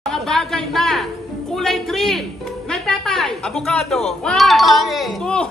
Mga bagay na kulay green. May pepay. Avocado. One, two,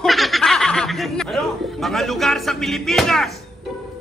Ano? Mga lugar sa Pilipinas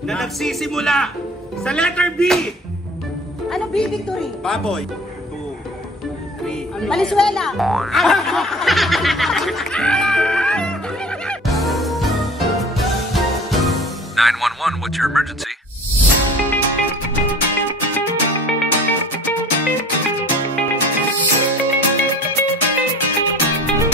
na nagsisimula sa letter B. Ano B, Victory? Baboy. Two, three. Valenzuela. Nine one one. What's your emergency?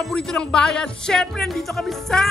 Paborito ng bayan. Siyempre, nandito kami sa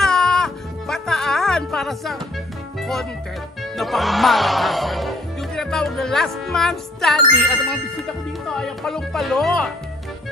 Bataan para sa content na pangmalakasan. Yung tinatawag na last man standing at ang mga bisita ko dito ay ang palong-palo.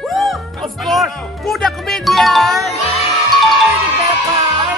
Woo! Of course, Puda Comedian! Lady Pepper!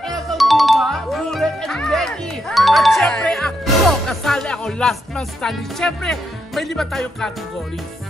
Ethel Buba, Bullet and Becky! At syempre ako, kasali ako, last man standing. Syempre, may lima tayong categories.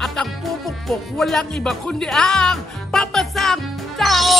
At ang pupukpok, walang iba kundi ang pabasang tao!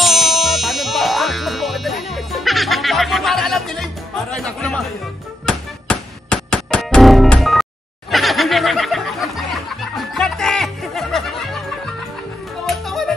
Paano ba? Ano? Paano para alam nila yung... Para ako naman. Kate! Tawa-tawa na!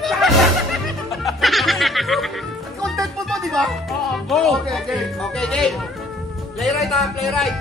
Content mo to, di ba? Oo, go! Okay, okay. Okay, game. Playwright ha, playwright.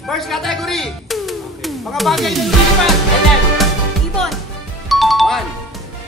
First category. Mga bagay na lumilipas. Ellen. Ibon. One,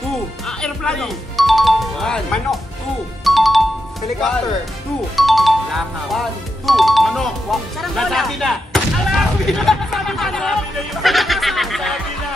two, Ah, aeroplano. one. Manok. Two. Helicopter. Two. Langaw. One, two. Manok. Saranggola. Nasabi na. Alam! Sabi na na. Sabi na.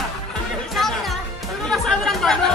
Sabi na. Ano ba sabi ng manok?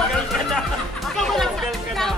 Ako wala. Ikaw.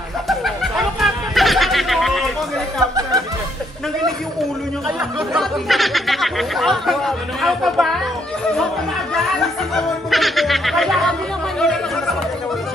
Ano ka? Sabi mo. Ako, helicopter. Nanginig yung ulo niyo. Sabi na. Ako pa ba? Ako pa na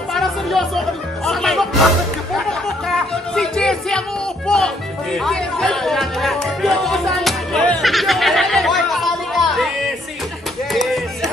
Parang seryoso ako. Oh, manok ka. Pupukpok ka. Si Jessie ang uupo. Si Jessie. Hindi ako kasali. Hindi ako kasali. Ka. Jesse. Jesse.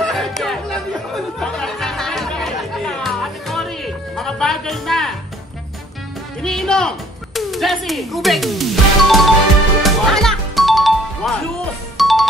Ate Cory, mga bagay na iniinom. Jessie. Tubig. Alak. One. Juice.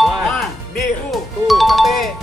One. Beer. Two. Kape.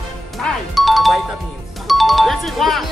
Ah, vitamins. One. Jessie, one.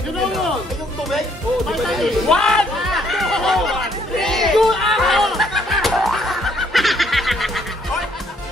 You know yun. Ay, yung tubig? Oh, di ba yun? One. Two. Three. Two. Ako.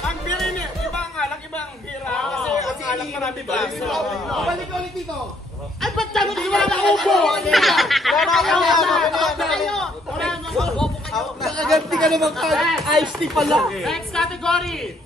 Ang beer niya, iba ang alak, iba ang beer. ah. Kasi ang alak marami baso. Balik ka ulit dito. Ay, ba't ka nang iwan ang upo? Wala ka na. Kayo. Nakaganti ka naman ka. Ice tea pala. Next category.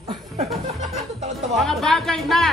Mga bagay na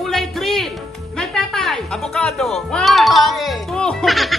kulay green. May pepay. Avocado. One. Tae. Two.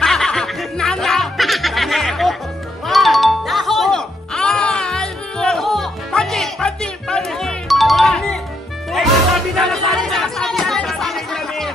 Nana. Kami. One. Dahon. Ay! Oo. Pati! Pati! Pati! One. Ay, sabi na, nasabi na. Sabi na, nasabi na.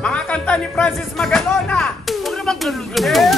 Mga kanta ni Francis Magalona. Huwag naman ganun-ganun. Magsimula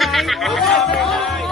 ay.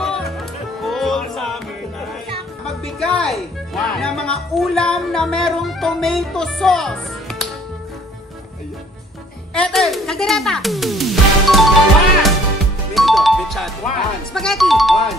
Old sa amin ay. Magbigay ng mga ulam na merong tomato sauce. Ethel. Kaldereta. One. Benito. One. Spaghetti. One.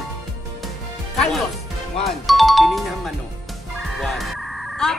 Kalos. One. Pininyang manok. One. Ah,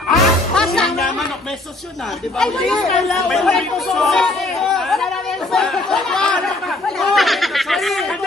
Pasta. Yung naman, may sauce yun ah. Di ba? Ay, wala. May Wala. tomato sauce. Wala lang yung sauce. Wala. Wala. Sinabi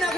na.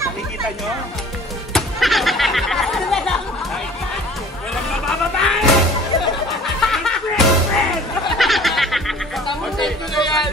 Nakikita nyo? Walang mabababay!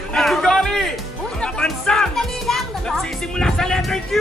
Category! Mga bansang Dali lang. Dali lang. nagsisimula sa letter Q!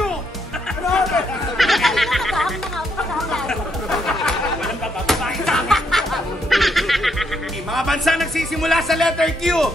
Dali Walang bababay sa amin! Mga bansang nagsisimula sa letter Q.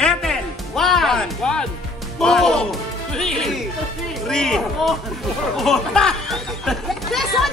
Ethel. One. One. Two. Three. Three. Quezon!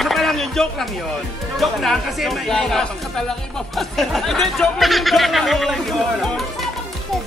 Ano pa lang yun? Joke lang yun. Joke lang kasi may Lalabas ka talaga ibabas. Hindi, joke lang yung Joke lang yun.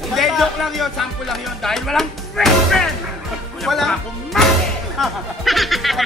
Hindi, joke lang yun. Sample lang yun. Dahil walang friend friend. Wala.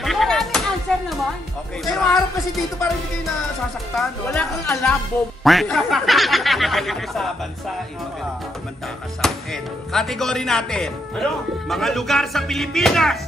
Maraming answer naman. Okay, Pero harap kasi dito para hindi kayo nasasaktan. no? Wala kang alam, Bob. Magaling ko sa bansa, eh, magaling ko kumanta ka sa akin. Kategory natin. Ano? Mga lugar sa Pilipinas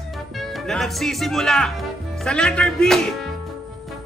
na nagsisimula sa letter B.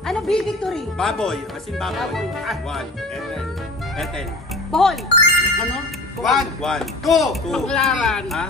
Ano, Bill Victory? Baboy, as in baboy. Baboy. Ah, One. Ethel. Ethel. Bohol. Ano? One, One. two, Two. Paglaran. Ha?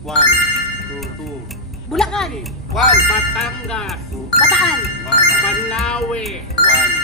One. Bulacan. one, Batangas. Bataan. One. Panawe. One.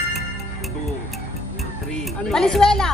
Two. Three. Ano? Valenzuela.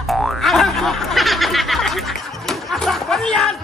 Ano yan?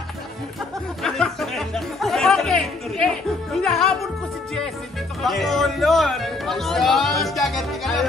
okay, eh, hinahabol ko si Jessie dito ka. Bacolod. Ayos, gaganti ka lang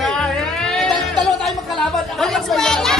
Dalawa tayong magkalaban. Valenzuela.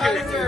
Challenger.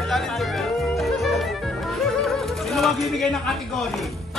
Sino magbibigay ng kategory?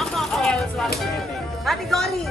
Category.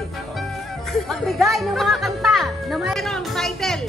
Magbigay ng mga kanta na mayroong title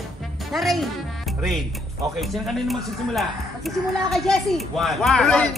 na Rain. Rain. Okay, sino kanino magsisimula? Magsisimula kay Jessie. One. One. Rain.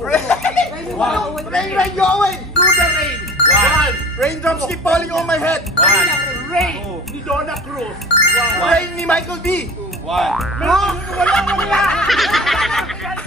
Rain. Rain One. Rain, rain, go away. To the rain. One. Raindrops keep falling on my head. One. Rain. Ni Donna Cruz. One. Rain ni Michael B. One. Wala, wala.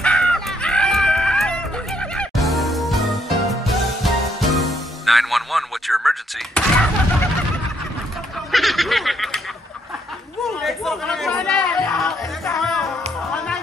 Nine one one. What's your emergency?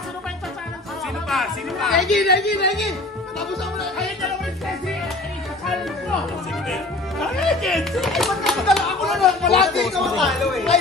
Sino pa yung Sino pa? Sino pa? Reggie, Reggie, Reggie. Tapos ako na. Ayun na naman si Jessie. Ay, sasalang ko. Sige. Eh, nagdala ako na lang? Palagi ikaw ang talo eh. Ay,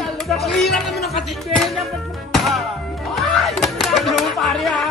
naman ng katikben. Ano pare ha?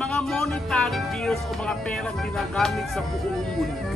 mga monetary bills o mga perang ginagamit sa buong mundo.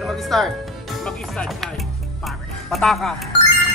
Sino mag-start? Mag-start tayo, pare. Pataka.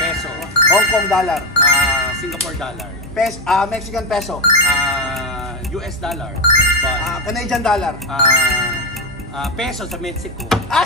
Peso. Hong Kong dollar. Ah, Singapore dollar. Pes, ah, Mexican peso. Ah, US dollar. One. Ah, Canadian dollar. Ah, ah, peso sa Mexico. Ah.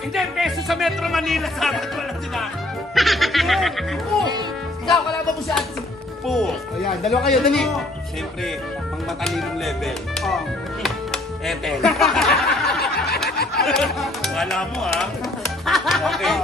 Hindi, peso sa Metro Manila. Sabi ko lang sila. Ikaw, kalaban mo si Ate. Po. Ayan, dalawa kayo, dali. Siyempre, pang matalinong level. Oh. Ethel. Wala mo ha. Okay.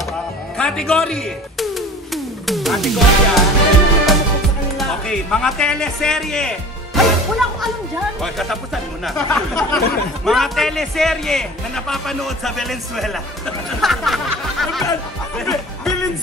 Category. Category ah. Okay, mga teleserye. Ay, wala akong alam dyan. Okay, katapusan mo na. mga teleserye na napapanood sa Valenzuela.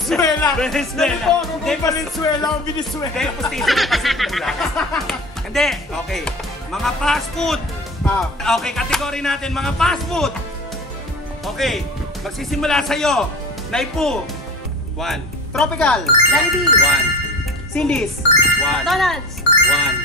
Venezuela! Venezuela. Hindi, Venezuela o Venezuela. Hindi, na kasi mula. Hindi, okay. Mga fast food. Ah, Okay, kategory natin, mga fast food. Okay, magsisimula sa'yo. Naipu. One. tropical. Jollibee. One. Cindy's. One. McDonald's. One.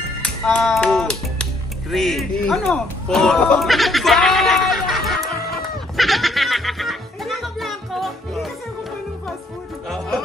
Ah, Two. Three. ano? Four. Nagkakablanko.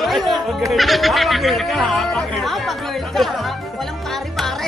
Pag-girl ka ha, pag-girl. Ah, pag-girl ka ha? Walang pare-pare.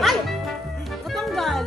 Ay! Katanggal.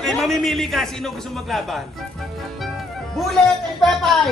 Okay, mamimili ka. Sino gusto maglaban? Bullet and Pepay.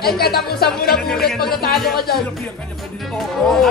Ay, katapusan mo na bullet pag natalo ka dyan.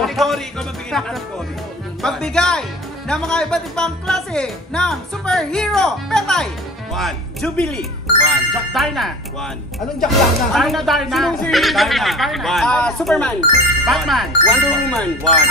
Category, ikaw magbigay ng category. Magbigay ng mga iba't ibang klase ng superhero. Pepay. One. Jubilee. One. Jack Dyna. One. Anong Jack lang na? Dyna, Dyna. Sinong si... Dyna. One. Ah, Superman. Batman. Wonder Woman. One.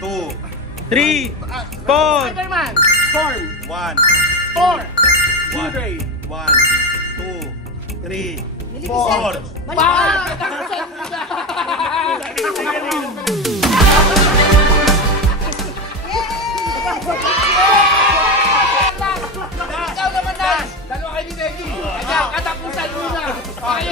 Two. Three. Four. Spider-Man. Storm. One. Thor. One. One. Two. Three. Four. Balik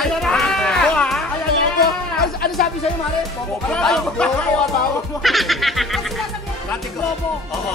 Okay. Ano na? Ako ha? Ano, ano sabi sa'yo, Mare? Bobo ka ba? Bobo ka ba? bobo.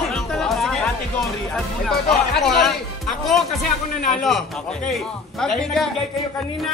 Ano talaga? Sige, category. Ano? Ito, ito, Ako, category. ako kasi ako nanalo. Okay. Dahil Magbigay. nagbigay kayo kanina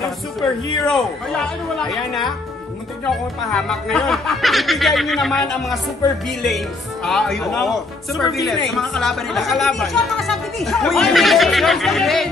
ng superhero. Ano na. Ayan ha. Muntik niyo ako pahamak ngayon. Ibigay niyo naman ang mga super villains. Ah, ayun. Ano? oo. Super villains. Sa mga kalaban nila. Mga kalaban. Subdivision, mga subdivision. Uy, Hoy, villains!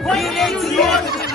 Villains yun!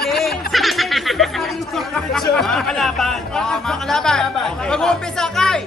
Mga kalaban. Ah, mga kalaban. Mag-uumpisa kay.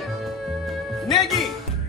Negi.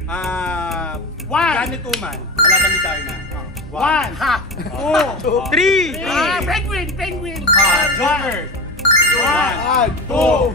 Ah, One. Janet Uman. Kalaban ni Darna. One. Ha. Two. Three. Ah, penguin, penguin. Joker. One, two.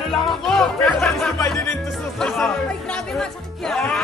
Ano lang ako? Sabay din ito sa Ay, grabe nga, sakit yan.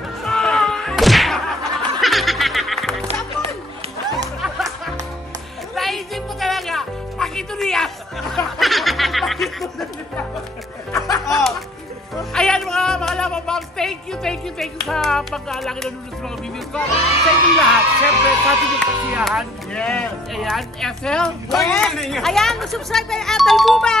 Lama bombs, thank you, thank you, thank you sa pag-alaki na nunod sa mga videos ko. Thank you lahat. Siyempre, sa ating yung kasiyahan. Yes. Ayan, SL. Yes! Ayan, subscribe kayo Ethel Buba!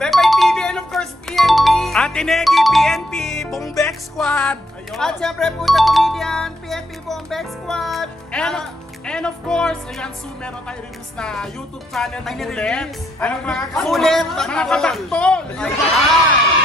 Bebay TV and of course PNP. Ate Negi, PNP, Bongbek Squad. At syempre po the comedian, PNP Bombek Squad. And, Ah, and of course, ayan, soon meron tayo release na YouTube channel na ulit. Anong mga Sulit, Mga kataktol. At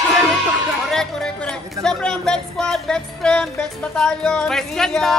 syempre, correct, correct, correct. Syempre ang Bex Squad, Bex Friend, Bex Battalion, Bex Iya, Ganda.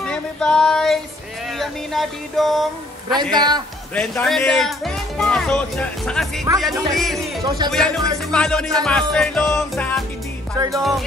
Nemi Vice, Tia Mina Didong, Brenda. Brenda Brenda. Nate. Brenda! So, sa, saka si Kuya Luis. Social Kuya network. Luis, follow niyo Master Long sa akin din. Sir Long.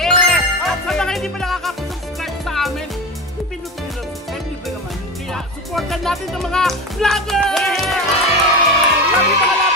At sa mga hindi pa nakaka-subscribe sa amin, pinutin nyo lang subscribe, libre naman. Kaya supportan natin ng mga vlogger! Yeah! Lagi mga